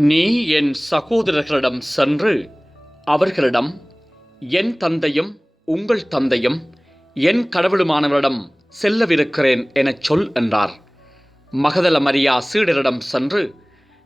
நீ என் சகோதரர்களிடம் சென்று அவர்களிடம் என் தந்தையும் உங்கள் தந்தையும் என் கடவுளுமானவரிடம் செல்லவிருக்கிறேன் எனச் சொல் என்றார். மகதல மரியா சீடரிடம் சென்று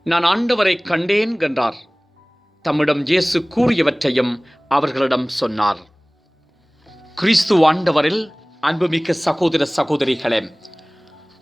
நான் ஆண்டவரை கண்டேன் என்றார். தம்மிடம் இயேசு கூறியவற்றையும் அவர்களிடம் சொன்னார். கிறிஸ்து ஆண்டவரில் அன்புமிக்க சகோதர சகோதரிகளே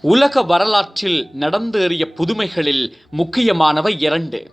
உலக வரலாற்றில் நடந்தேறிய புதுமைகளில் முக்கியமானவை இரண்டு.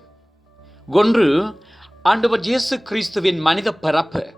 ஒன்று ஆண்டவர் இயேசு கிறிஸ்துவின் மனித பிறப்பு.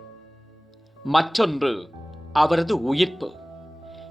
மற்றொன்று அவரது உயிர்ப்பு.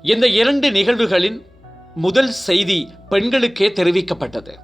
இந்த இரண்டு நிகழ்வுகளின் முதல் செய்தி பெண்களுக்கே தெரிவிக்கப்பட்டது.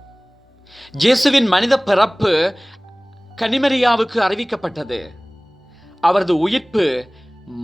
இயேசுவின் மனித பிறப்பு கனிமரியாவுக்கு அறிவிக்கப்பட்டது. அவரது உயிர்ப்பு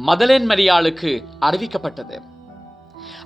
மதலேன் மரியாளுக்கு அறிவிக்கப்பட்டது.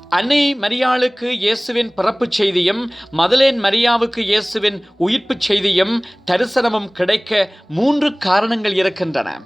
அன்னை மரியாளுக்கு இயேசுவின் பிறப்புச் செய்தியும் மதலேன் மரியாவுக்கு இயேசுவின் உயிர்ப்புச் செய்தியும் தரிசனமும் கிடைக்க மூன்று காரணங்கள் இருக்கின்றன.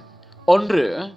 ஒன்று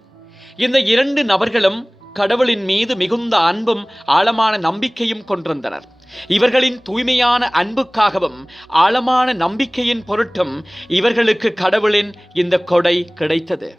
இந்த இரண்டு நபர்களும் கடவுளின் மீது மிகுந்த அன்பும் ஆழமான நம்பிக்கையும் கொண்டிருந்தனர். இவர்களின் தூய்மையான அன்புக்காகவும் ஆழமான நம்பிக்கையின் பொருட்டும் இவர்களுக்கு கடவுளின் இந்த கொடை கிடைத்தது.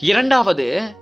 இரண்டாவது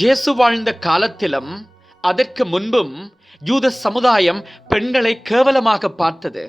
ஜேசு வாழ்ந்த காலத்திலும் அதற்கு முன்பும் யூத சமுதாயம் பெண்களை கேவலமாக பார்த்தது.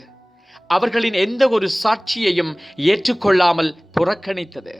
அவர்களின் எந்த ஒரு சாட்சியையும் ஏற்றுக்கொள்ளாமல் புறக்கணித்தது.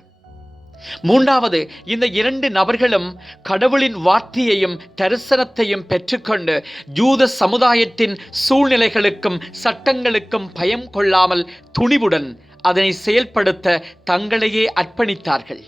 மூன்றாவது இந்த இரண்டு நபர்களும் கடவுளின் வார்த்தையையும் தரிசனத்தையும் பெற்றுக்கொண்டு யூத சமுதாயத்தின் சூழ்நிலைகளுக்கும் சட்டங்களுக்கும் பயம் கொள்ளாமல் துணிவுடன் அதனை செயல்படுத்த தங்களையே அர்ப்பணித்தார்கள்.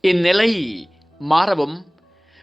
இந்நிலை மாறவும்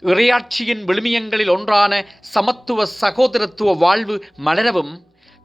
இறையாட்சியின் விழுமியங்களில் ஒன்றான சமத்துவ சகோதரத்துவ வாழ்வு மலரவும்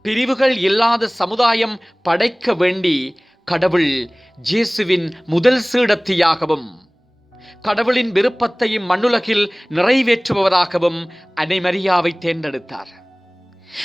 பிரிவுகள் இல்லாத சமுதாயம் படைக்க வேண்டி கடவுள் ஜேசுவின் முதல் சீடத்தியாகவும் கடவுளின் விருப்பத்தையும் மண்ணுலகில் நிறைவேற்றுபவராகவும் அனைமரியாவை தேர்ந்தெடுத்தார்.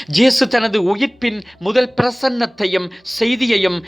ஜேசு தனது உயிர்ப்பின் முதல் பிரசன்னத்தையும் செய்தியையும்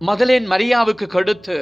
மதலேன் மரியாவுக்கு கொடுத்து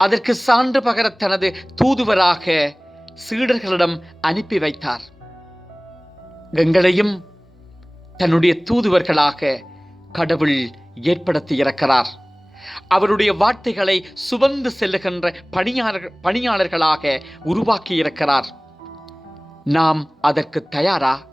அதற்கு சான்று பகர தனது தூதுவராக சீடர்களிடம் அனுப்பி வைத்தார். எங்களையும் தன்னுடைய தூதுவர்களாக கடவுள் ஏற்படுத்தி இருக்கிறார் அவருடைய வார்த்தைகளை சுமந்து செல்லுகின்ற பணியாளர் பணியாளர்களாக உருவாக்கி இருக்கிறார் நாம் அதற்கு தயாரா?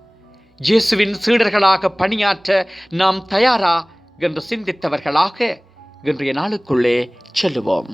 இயேசுவின் சீடர்களாக பணியாற்ற நாம் தயாரா? என்று சிந்தித்தவர்களாக இன்றைய நாளுக்குள்ளே செல்லுவோம்.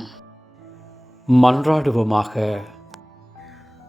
மன்றாடுவோமாக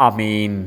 அமேன்